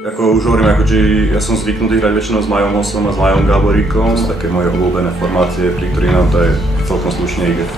Ako už hovorím, ako, že ja som zvyknutý hrať väčšinou s Majom Hosom a s Majom Gáboríkom, z také moje obľúbené formácie, pri ktorých nám to je celkom slušne ide.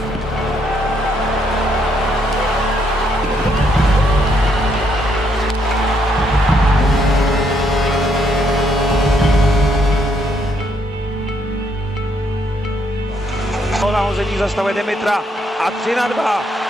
Nahození zastavuje Dimitra a 3 na 2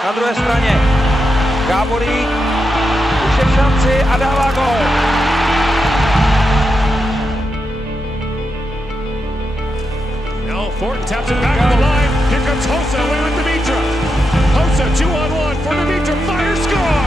na druhé straně. Gáborík už je v šanci a dává gol. Fortin taps it back on the line. Here comes Hosa away with Dimitra. Hosa two on one for Dimitra. Fire scores!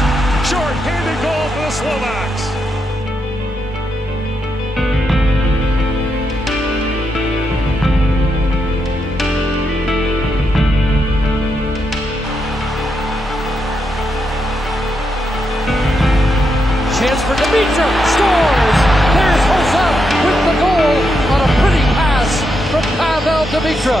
Dimitra.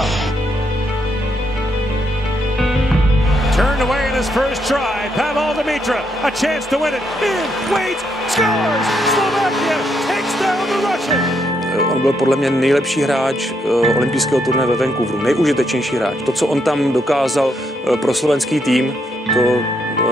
Turned away in his first try. Pavel Dimitra, a chance to win it. In, waits, scores! Slovakia takes down the Russian. On byl podle mě nejlepší hráč eh, olympijského turné ve Vancouveru, nejužitečnější hráč. To, co on tam dokázal eh, pro slovenský tým, to,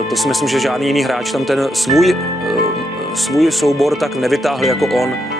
eh, to si myslím, že žádný jiný hráč tam ten svůj, svůj soubor tak nevytáhl jako on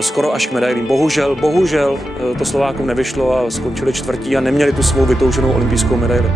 skoro až k medailím. Bohužel, bohužel to Slovákům nevyšlo a skončili čtvrtí a neměli tu svou vytouženou olympijskou medaili.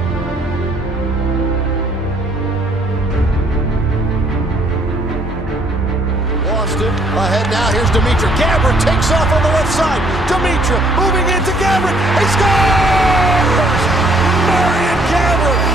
Ahead now. Here's takes off on the left side. Moving into. He scores! Marion.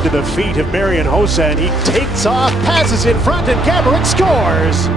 Into the feet of Marian Hosa, and he takes off, passes in front, and Gaborik scores.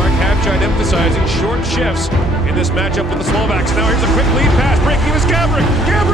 Mark Habchide emphasizing short shifts in this matchup with the Slovaks. Now here's a quick lead pass, breaking was. Gaborik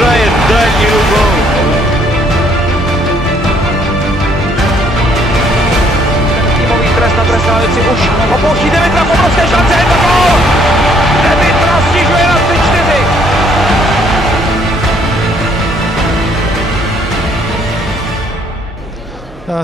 Israel done you wrong. Týmový trest opouští Demitra v obrovské šance, je na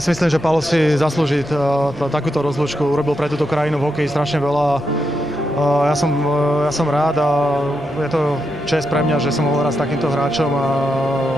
si myslím, že Palo si zasloužit eh, takovou rozlučku. Urobil pro tuto krajinu v hokeji strašně veľa Ja, som, uh, ja som rád a je to čest pre mňa, že mohol hrať s takýmto hráčom a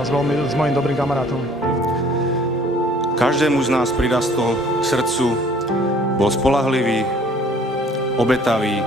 s, veľmi, s mojim dobrým kamarátom. Každému z nás prirastol k srdcu, bol spolahlivý, obetavý,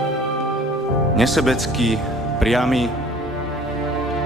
nesebecký, priamy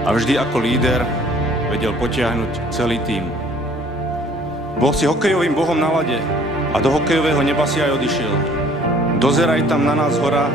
a vždy ako líder vedel potiahnuť celý tým. Bol si hokejovým bohom na lade a do hokejového neba si aj odišiel. Dozeraj tam na nás hora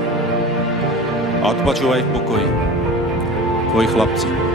a odpočúvaj v pokoji. Tvoji chlapci.